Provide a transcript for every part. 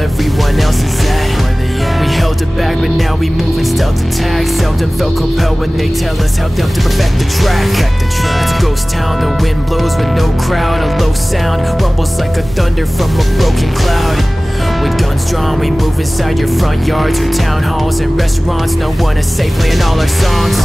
everyone else is at. Where they at? We held it back, but now we move in stealth attack. Seldom felt compelled when they tell us how them to perfect the track. Perfect the track. It's a ghost town, the wind blows with no crowd. A low sound rumbles like a thunder from a broken cloud. With guns drawn, we move inside your front yards. Your town halls and restaurants No one is safe playing all our songs.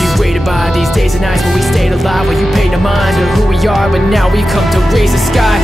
You waited by these days and nights But we stayed alive while you paid no mind To who we are, but now we come to raise the sky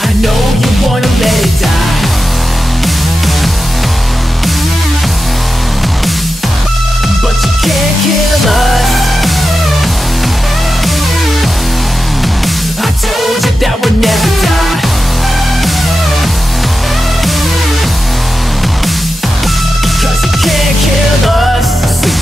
I know you wanna let it die. But you can't kill us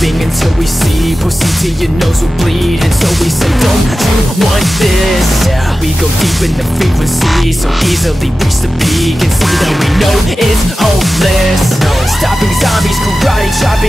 Until we see Proceed till your nose will bleed. And so we say don't you want this? Yeah, we go deep in the frequency So easily reach the peak And see that we know it's hopeless. Zombies,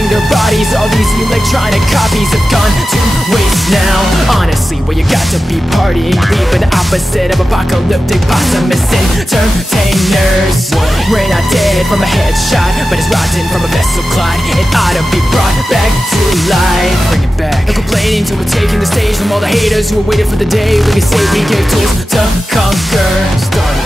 their bodies. All these electronic copies have gone to waste now. Honestly, well you got to be partying. And the opposite of apocalyptic posthumous entertainers. We're not dead from a headshot But it's rotten from a vessel clot. It ought to be brought back to life. Bring it back complaining till we're taking the stage From all the haters who are waiting for the day We can say we gave tools to conquer. Started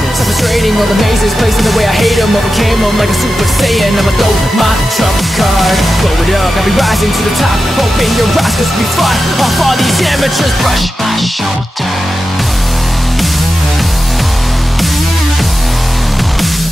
this. So frustrating, all the mazes Placing the way I hate them Overcame them like a super saiyan. I'ma throw my trump card. Blow it up, I'll be rising to the top. Open your eyes cause we fought Off all these amateurs. Brush my shoulder.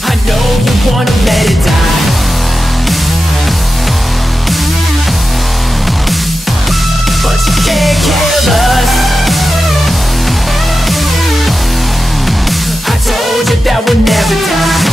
I know you wanna let it die I will never die.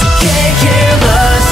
You can't kill us.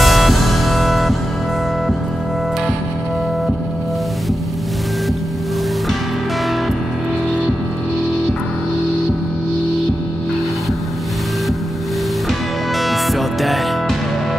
You felt that?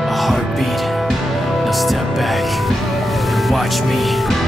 A heartbeat Now step back. And watch me.